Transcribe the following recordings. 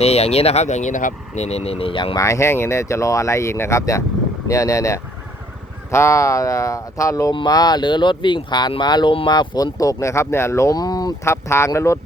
นี่อย่างนี้นะครับ อย่างนี้นะครับ นี่นี่นี่นี่อย่างไม้แห้งอย่างนี้จะรออะไรอีกนะครับ เนี่ย เนี่ยเนี่ยเนี่ยถ้าถ้าลมมาหรือรถวิ่งผ่านมาลมมาฝนตกนะครับ เนี่ยล้มทับทางแล้วรถ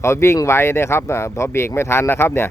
เขาวิ่งไวเนี่ยครับอะพอเบรกไม่ทันนะครับ เนี่ย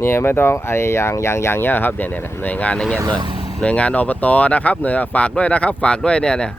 เนี่ยไม่ต้องไออย่างอย่างอย่างเงี้ยครับเนี่ยเนี่ยหน่วยงานอย่างเงี้ยหน่วยหน่วยงานอบตนะครับหน่วยฝากด้วยนะครับ ฝากด้วยเนี่ยเนี่ย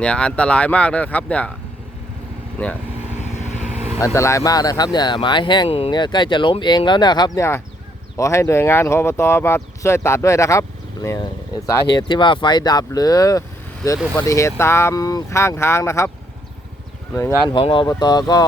เนี่ยอันตรายมากนะครับ เนี่ยเนี่ย อันตรายมากนะครับเนี่ยไม้แห้งเนี่ยใกล้จะล้มเองแล้วนะครับเนี่ยขอให้หน่วยงานของอบตมาช่วยตัดด้วยนะครับเนี่ยสาเหตุที่ว่าไฟดับหรือเกิดอุบัติเหตุตามข้างทางนะครับ หน่วยงานของอบตก็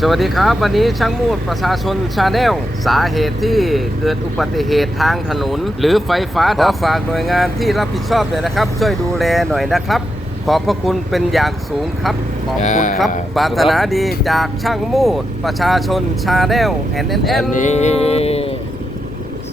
สวัสดีครับ วันนี้ช่างมูดประชาชนชาแนลสาเหตุที่เกิดอุบัติเหตุทางถนน หรือไฟฟ้าดับขอฝากหน่วยงานที่รับผิดชอบเลยนะครับ ช่วยดูแลหน่อยนะครับ ขอบพระคุณเป็นอย่างสูงครับ ขอบคุณครับอ่าปรารถนาดีจากช่างมูด ประชาชนชาแนลแอนแอนแอนนี้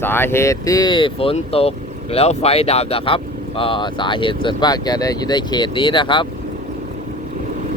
สาเหตุที่ฝนตกแล้วไฟดับนะครับก็สาเหตุส่วนมากจะได้อยู่ในเขตนี้นะครับ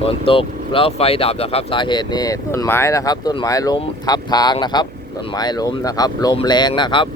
ฝนตกแล้วไฟดับนะครับ สาเหตุนี่ต้นไม้นะครับ ต้นไม้ล้มทับทางนะครับต้นไม้ล้มนะครับ ลมแรงนะครับ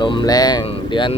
ลมแรงเดือน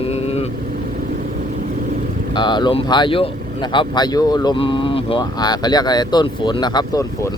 อ่าลมพายุ นะครับ พายุลมหัวอ่าเขาเรียกอะไรต้นฝนนะครับ ต้นฝน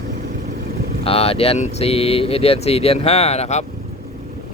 อ่าเดือนสี่เดือนสี่เดือนห้านะครับ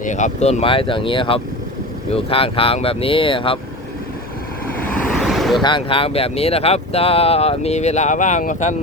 นี่ครับต้นไม้อย่างนี้ครับ อยู่ข้างทางแบบนี้ครับอยู่ข้างทางแบบนี้นะครับ ถ้ามีเวลาว่างท่าน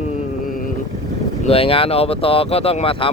หน่วยงานอบตก็ต้องมาท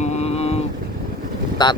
ำตัด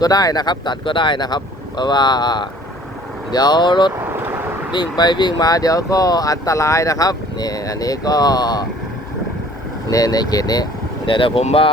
ก็ได้นะครับ ตัดก็ได้นะครับ เพราะว่า เดี๋ยวรถ วิ่งไปวิ่งมาเดี๋ยวก็อันตรายนะครับนี่อันนี้ก็เนี่ยในเขตนี้เดี๋ยวผมว่า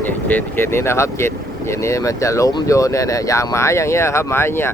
เนี่ยเขตเขตนี้นะครับเขตเขตนี้มันจะล้มโยนเนี่ยเนี่ยอย่างไม้อย่างเงี้ยครับไม้เนี่ย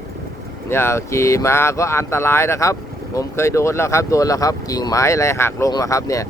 เนี่ยขี่มาก็อันตรายนะครับ ผมเคยโดนแล้วครับโดนแล้วครับ กิ่งไม้อะไรหักลงนะครับเนี่ย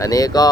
อันนี้ก็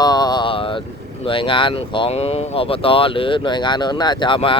หน่วยงานของอบตหรือหน่วยงานน่าจะมา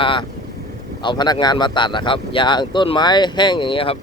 เอาพนักงานมาตัดนะครับ อย่างต้นไม้แห้งอย่างเงี้ยครับ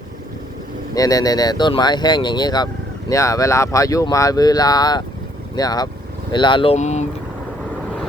เนี่ยเนี่ยเนี่ยต้นไม้แห้งอย่างเงี้ยครับ เนี่ยเวลาพายุมาเวลาเนี่ยครับ เวลาลม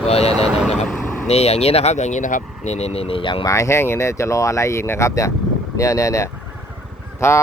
เนี่ยเนี่ยเนี่ยนะครับนี่อย่างนี้นะครับอย่างนี้นะครับนี่นี่นี่นี่อย่างไม้แห้งอย่างเนี้ยจะรออะไรอีกนะครับ เนี่ยเนี่ยเนี่ยเนี่ยถ้า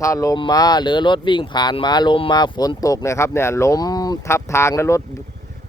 ถ้าลมมาหรือรถวิ่งผ่านมาลมมาฝนตกนะครับ เนี่ยล้มทับทางแล้วรถ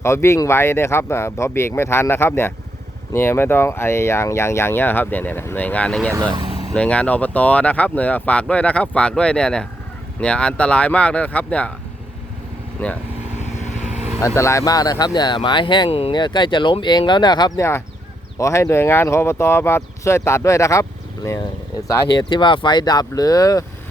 เขาวิ่งไวนี่ยครับพอเบรกไม่ทันนะครับเนี่ย เนี่ยไม่ต้องไออย่างอย่างอย่างเงี้ยครับเนี่ยเนี่ยหน่วยงานอย่างเงี้ยหน่วยหน่วยงานอบตนะครับหน่วยฝากด้วยนะครับ ฝากด้วยเนี่ยเนี่ยเนี่ยอันตรายมากนะครับเนี่ยเนี่ยอันตรายมากนะครับเนี่ยไม้แห้งเนี่ยใกล้จะล้มเองแล้วนะครับเนี่ยขอให้หน่วยงานของอบตมาช่วยตัดด้วยนะครับเนี่ยสาเหตุที่ว่าไฟดับหรือ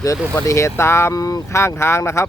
เกิดอุบัติเหตุตามข้างทางนะครับ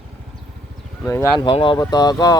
หน่วยงานของอบตก็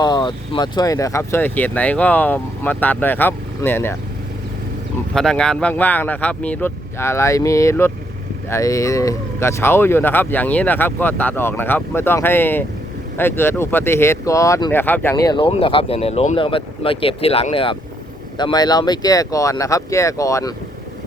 มาช่วยนะครับ ช่วยเขตไหนก็มาตัดหน่อยครับเนี่ยเนี่ย พนักงานว่างๆนะครับ มีรถอะไรมีรถไอ้กระเช้าอยู่นะครับ อย่างนี้นะครับก็ตัดออกนะครับ ไม่ต้องให้ให้เกิดอุบัติเหตุก่อนนี่ยครับ อย่างนี้ล้มนะครับเนี่ยเนี่ยล้มแล้วมามาเก็บทีหลังเนี่ยครับทำไมเราไม่แก้ก่อนนะครับ แก้ก่อน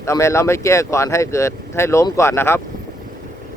ทำไมเราไม่แก้ก่อนให้เกิดให้ล้มก่อนนะครับ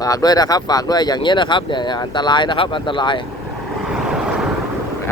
ฝากด้วยนะครับ ฝากด้วยอย่างนี้นะครับเนี่ยอันตรายนะครับ อันตราย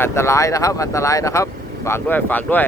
อันตรายนะครับ อันตรายนะครับ ฝากด้วยฝากด้วย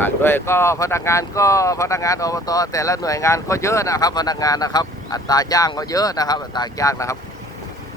ฝากด้วยก็พนักงานก็พนักงานอบตแต่ละหน่วยงานก็เยอะนะครับ พนักงานนะครับ อัตราจ้างก็เยอะนะครับ อัตราจ้างนะครับ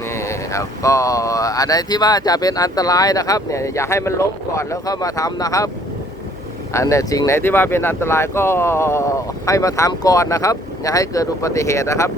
นี่ครับก็อะไรที่ว่าจะเป็นอันตรายนะครับ เนี่ยอย่าให้มันล้มก่อนแล้วเข้ามาทำนะครับ อันเนี้สิ่งไหนที่ว่าเป็นอันตรายก็ให้มาทำก่อนนะครับ อย่าให้เกิดอุบัติเหตุนะครับ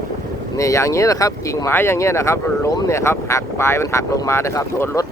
นี่อย่างนี้นะครับกิ่งไม้อย่างเงี้ยนะครับล้มเนี่ยครับหักปลายมันหักลงมานะครับโดนรถ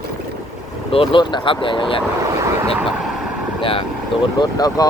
โดนรถนะครับเนี่ยอย่างเงี้ย เนี่ยครับเนี่ยโดนรถแล้วก็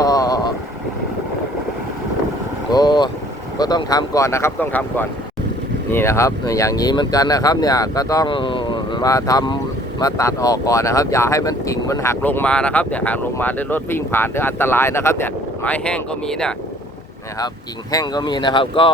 ก็ก็ต้องทำก่อนนะครับ ต้องทำก่อน นี่นะครับ อย่างนี้เหมือนกันนะครับ เนี่ยก็ต้องมาทำมาตัดออกก่อนนะครับ อย่าให้มันกิ่งมันหักลงมานะครับเนี่ยหักลงมาแล้วรถวิ่งผ่านเนี่ยอันตรายนะครับ เนี่ยไม้แห้งก็มีเนี่ยนะครับ กิ่งแห้งก็มีนะครับ ก็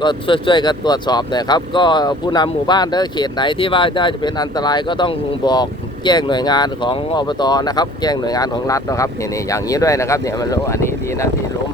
ก็ช่วยช่วยกันตรวจสอบหน่อยครับ ก็ผู้นำหมู่บ้านเด้อเขตไหนที่ว่าน่าจะเป็นอันตรายก็ต้องบอก แจ้งหน่วยงานของอบตนะครับ แจ้งหน่วยงานของรัฐนะครับนี่นี่อย่างนี้ด้วยนะครับ เนี่ยมันล้มอันนี้ดีนะที่ล้ม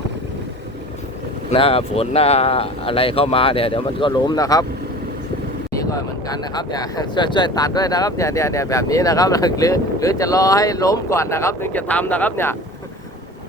หน้าฝนหน้าอะไรเข้ามาเนี่ยเดี๋ยวมันก็ล้มนะครับนี่ก็เหมือนกันนะครับเนี่ยช่วยช่วยตัดด้วยนะครับเนี่ยเนี่ยเนี่ยแบบนี้นะครับหรือหรือจะรอให้ล้มก่อนนะครับ ถึงจะทำนะครับ เนี่ย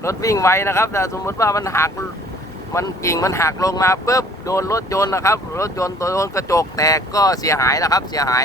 รถวิ่งไวนะครับ แต่สมมุติว่ามันหักมันกิ่งมันหักลงมาปุ๊บโดนรถยนต์นะครับ รถยนต์ตัวโดนกระจกแตกก็เสียหายนะครับ เสียหาย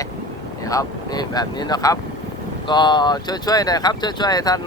นี่ครับนี่แบบนี้นะครับ ก็ช่วยช่วยๆหนะครับช่วยช่วยๆท่าน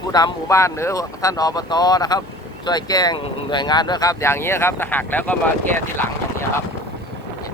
ผู้นำหมู่บ้านหรือท่านอบตนะครับ ช่วยแก้งหน่วยงานด้วยครับ อย่างนี้ครับถ้าหักแล้วก็มาแก้ที่หลังอย่างนี้ครับ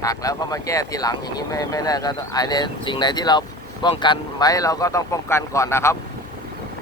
หักแล้วก็มาแก้ทีหลังอย่างนี้ไม่ไม่แน่ก็ไอ้ในสิ่งไหนที่เราป้องกันไว้เราก็ต้องป้องกันก่อนนะครับ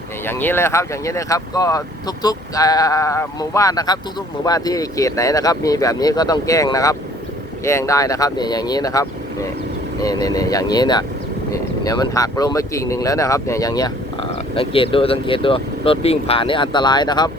นี่อย่างนี้เลยครับอย่างนี้เลยครับ ก็ทุกๆหมู่บ้านนะครับ ทุก ๆ หมู่บ้านที่เขตไหนนะครับ มีแบบนี้ก็ต้องแก้งนะครับ แก้งได้นะครับเนี่ยอย่างนี้นะครับนี่นี่นี่อย่างนี้เนี่ย นี่เนี่ยมันหักลงมากิ่งหนึ่งแล้วนะครับเนี่ยอย่างเงี้ยสังเกตดูสังเกตดูรถวิ่งผ่านนี่อันตรายนะครับ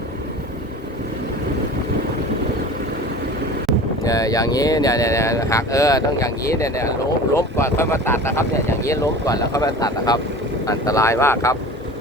เนี่ยอย่างนี้เนี่ยเนี่ยเนี่ยหักเออต้องอย่างนี้เนี่ยเนี่ยล้มล้มก่อนค่อยมาตัดนะครับเนี่ยอย่างนี้ล้มก่อนแล้วค่อยมาตัดนะครับ อันตรายมากครับ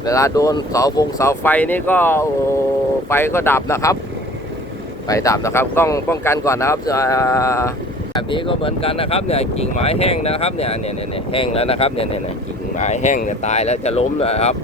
เวลาโดนเสาฟงเสาไฟนี่ก็ไฟก็ดับนะครับไฟดับนะครับต้องป้องกันก่อนนะครับ แบบนี้ก็เหมือนกันนะครับเนี่ยกิ่งไม้แห้งนะครับเนี่ยเนี่ยเนี่ยแห้งแล้วนะครับเนี่ยเนี่ยเนี่ยกิ่งไม้แห้งเนี่ยตายแล้วจะล้มนะครับ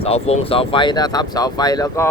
เสาฟงเสาไฟนะครับ เสาไฟแล้วก็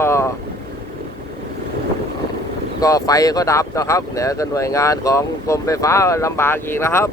ก็ไฟก็ดับนะครับเดี๋ยวก็หน่วยงานของกรมไฟฟ้าลำบากอีกนะครับ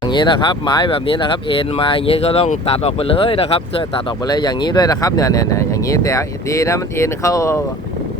อย่างนี้นะครับไม้แบบนี้นะครับ เอ็นมาอย่างนี้ก็ต้องตัดออกไปเลยนะครับช่วยตัดออกไปเลยอย่างนี้ด้วยนะครับเนี่ยเนี่ยเนี่ยอย่างนี้แต่ดีนะมันเอ็นเข้า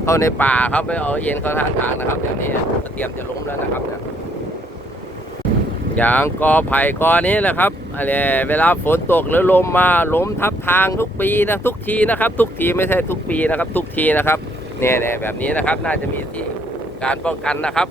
เข้าในป่าครับไม่เอาเอ็นเข้าทางทางนะครับอย่างนี้เตรียมจะล้มแล้วนะครับเนี่ย ย่างกอไผ่กอนี้นะครับอะไรเวลาฝนตกหรือลมมาล้มทับทางทุกปีนะทุกทีนะครับ ทุกทีไม่ใช่ทุกปีนะครับ ทุกทีนะครับเนี่ยเนี่ยแบบนี้นะครับน่าจะมีที่การป้องกันนะครับ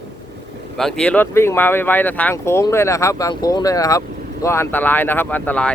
บางทีรถวิ่งมาไวๆนะทางโค้งด้วยนะครับ บางโค้งด้วยนะครับ ก็อันตรายนะครับ อันตราย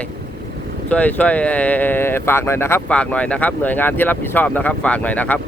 ช่วยช่วยฝากหน่อยนะครับ ฝากหน่อยนะครับ หน่วยงานที่รับผิดชอบนะครับ ฝากหน่อยนะครับ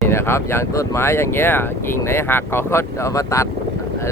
นี่นะครับอย่างต้นไม้อย่างเงี้ยกิ่งไหนหักเขาก็เอามาตัด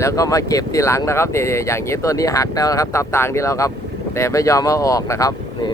แล้วก็มาเก็บทีหลังนะครับเนี่ยอย่างนี้ตัวนี้หักแล้วนะครับตับต่างที่เราครับ แต่ไม่ยอมมาออกนะครับนี่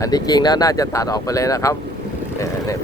อันที่จริงแล้วน่าจะตัดออกไปเลยนะครับเนี่ยเนี่ย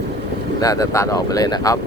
น่าจะตัดออกไปเลยนะครับ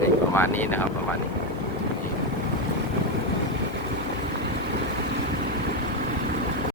นี่ประมาณนี้นะครับประมาณนี้